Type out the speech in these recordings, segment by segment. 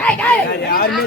யாருமே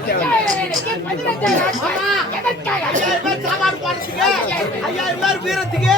ஐயாயிரம் பேர் வீரத்துக்கு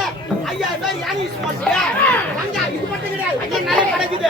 ஐயாயிரம் பேர் யானை யூஸ் பண்ணுறதுக்கு ஐயா, இது மட்டும் கிடையாது. நிறைய கிடைக்குது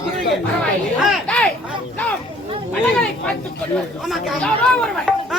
பத்தாயிரம் சாப்பாடு போட்டு குதிரைங்க. ஆ,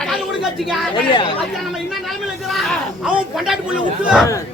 காது கொடுக்க வச்சுக்க. ஐயா, நம்ம என்ன நிலைமையில இருக்கிறோம்? அவன் பொண்டாட்டி புள்ள விட்டு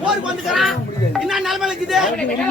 போருக்கு வந்துக்கிறான். என்ன நிலைமையில இருக்குது?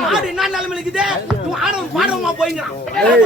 ஆடு என்ன நிலைமையில இருக்குது? இவன் ஆடவன் பாடவமா போய்ங்கிறான்.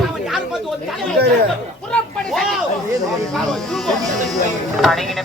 அவன் யாரை பார்த்து ஒரு தலைவன்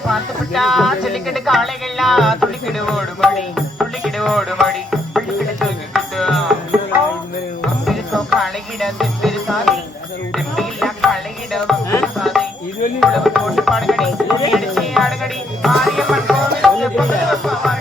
பார்த்து விட்டா சொல்லிக்கிட்டு துள்ளிக்கிடு ஓடுமடி துள்ளிக்கிடு ஓடுமடி அம்பிருக்கோ காளைகிட சாதி செம்பியில்லா காளைகிட வெம்பிரு சாதி உழவு போட்டு பாடுகடி அடிச்சு ஆடுகடி மாரியம்மன் கோவிலுக்கு பக்கத்துல வைப்பா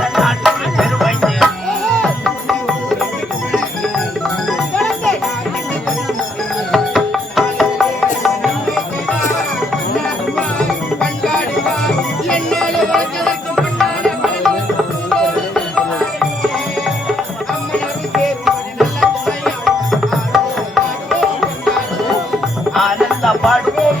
ஆனந்த பாடுவோம்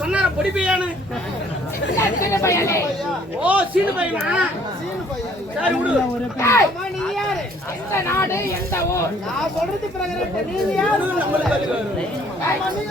சொன்னாரா பொடி பையன்னு? ஓ, சீனு பையனா? சரி, விடு. நீ யாரு? விடு, நம்மளுக்கு அது வரும்.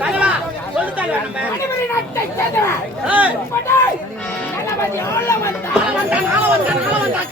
தலைவா, சொல்லு தலைவா, நம்ம. ஏய், ஆள வந்தான், ஆள வந்தான்,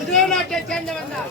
இதே நாட்டை சேர்ந்தவன் தான்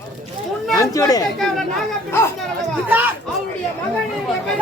அவருடைய மகனுடைய பெயர்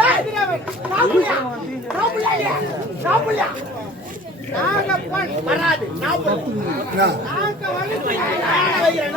வராது,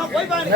போய் பாரு.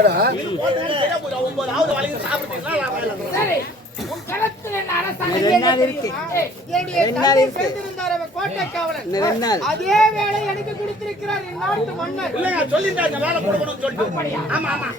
அதே வேலை எனக்கு கொடுத்திருக்கிறார் இந்நாட்டு மன்னர். இல்லைங்க, சொல்லியிருந்தாங்க, வேலை கொடுக்கணும்னு சொல்லிட்டு. ஆமா, ஆமா.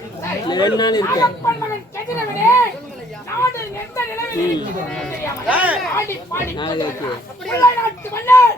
நாடு எந்த நிலையில் இருக்கிறது என்று தெரியாமல் ஏய். ஆடி பாடி கொண்டிருக்கிறார். முல்லை நாட்டு மன்னர்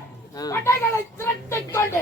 படைகளை திரட்டிக் கொண்டு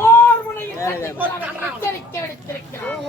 போர் முனையில் சென்று கொண்டு எச்சரிக்கை விடுத்திருக்கிறார்.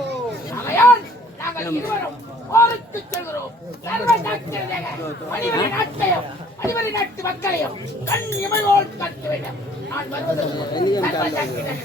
ஆகையால் நாங்கள் இருவரும் போருக்கு செல்கிறோம். சர்வ சாட்சியமாக மணிவரி நாட்டையும் மணிவரி நாட்டு மக்களையும் கண் இமையோல் காக்க வேண்டும். நான் வருவதற்கு சர்வ சாட்சியமாக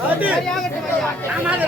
நானாக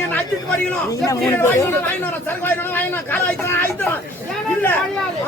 போற மரம் பறக்கிறாங்க, வேலை செய்றீங்க. அதனால நீ என்னை வாங்கிக்கணும், வாங்கின்னு வரேன், சரக்கு காலை. இல்ல,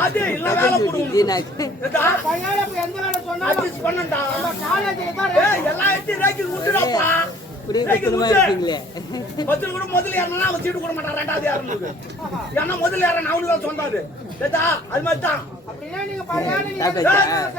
அது இல்ல வேலை. ஏய், எல்லா ரேக்கில் விட்டுடாப்பா. பத்துல கூட முதல்ல ஏறணும்னா அவன் சீட்டு மாட்டான், ரெண்டாவது ஏறணுக்கு. ஏன்னா முதல்ல ஏறணும், அவனுக்கு தான் சொந்தம் அது. ஏதா, அது மாதிரி தான்.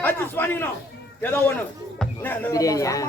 adjust பண்ணிக்கணும். ஏதோ ஒண்ணு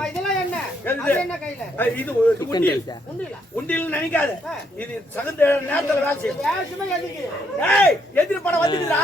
இதெல்லாம் என்ன இது இது உண்டியல். உண்டியலா? உண்டியல்னு நினைக்காத. இது தகுந்த நேரத்துல வேலை எதிரி படம் வந்துக்குதா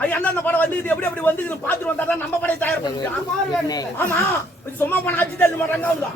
அது எந்தெந்த படம் வந்துக்குது. எப்படி எப்படி வந்துக்குது பாத்துட்டு வந்தா நம்ம படம் தயார் பண்ணிக்கலாம் ஆமா. இது சும்மா பணம் தள்ளி மாட்டாங்க அவங்க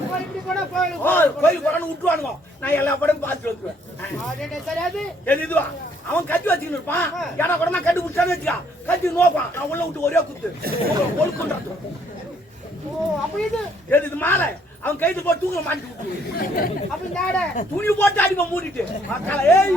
கோயில் படம் விட்டுருவானுங்க. நான் எல்லா படமும் பார்த்துட்டு வந்துருவேன். இதுவா? அவன் கட்டி வச்சுக்கிட்டு இருப்பான். ஏன்னா கூட கட்டி பிடிச்சான்னு வச்சுக்கா. கட்டி நோப்பான் நான் உள்ள விட்டு ஒரே குத்து. ஒழுக்குன்றான் ஓ அப்ப இது? எது இது மாலை? அவன் கைது போட்டு தூங்க மாட்டி விட்டு அப்ப இந்த ஆடை. துணி போட்டு அடிப்பா மூடிட்டு. ஏய்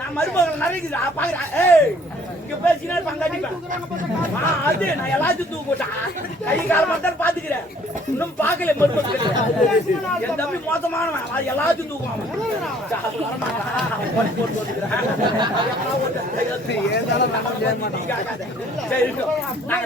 நான் மருமகள் நிறைய பாக்குறேன். ஏய் இங்க பேசினா அடிப்பேன் ஆ, அது நான் எல்லாத்தையும் தூக்க போட்டேன். கை கால மட்டும் பாத்துக்கிறேன் இன்னும் பாக்கல மருமகள். என் தம்பி மோசமானவன். அது எல்லாத்தையும் தூக்குவான்.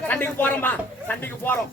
சண்டைக்கு போறோம்பா சண்டைக்கு போறோம்.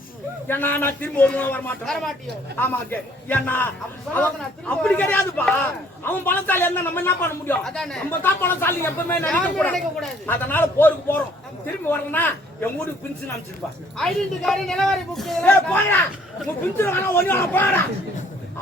ஏன்னா நான் திரும்ப ஒரு வரமாட்டேன் வரமாட்டியோ? ஆமா ஓகே ஏன்னா அவன் அப்படி கிடையாதுப்பா. அவன் பணத்தாலி இருந்தா நம்ம என்ன பண்ண முடியும். நம்ம தான் பணத்தாலி எப்பவுமே நினைக்க கூடாது. அதனால போருக்கு போறோம். திரும்பி வரணும்னா என் வீட்டுக்கு பின்சு அனுப்பிச்சிருப்பா. ஐடென்டி கார்டு நிலவரி புக் போடா. உங்க பின்சு வேணா ஒண்ணு வேணா போடா.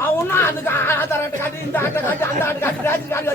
அவனும் அதுக்கு ஆதார் அட்டை காட்டி இந்த அட்டை காட்டி அந்த அட்டை காட்டி ரேஷன் கார்டு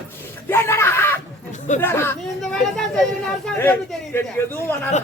வேணாம்.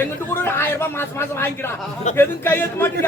எங்கிட்ட கூட ஆயிரம் ரூபாய் மாசம் மாசம் வாங்கிக்கிறா. எதுவும் கையெழுத்து மட்டும்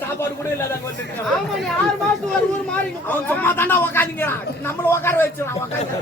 சாப்பாடு கூட இல்லாத ஆமா நீ ஆறு மாசத்துக்கு ஒரு ஊர் மாறி அவன் சும்மா தாண்டா நம்மள உட்கார வச்சிடலாம் உட்காந்து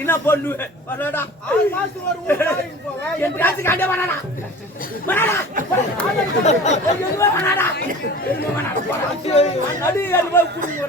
என்ன பண்ணுவேன் வரடா. ஆறு மாசத்துக்கு ஒரு ஊர் மாறி போவ. என் பேச்சு காண்டே வேணாடா வேணாடா எதுவுமே வேணாடா எதுவுமே வேணாடா போடா. நடு ஏழு போய் குடிங்க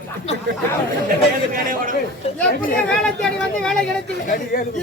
எப்படியோ வேலை தேடி வந்து வேலை.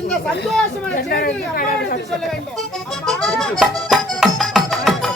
இந்த சந்தோஷமான செய்தியை சொல்ல வேண்டும்.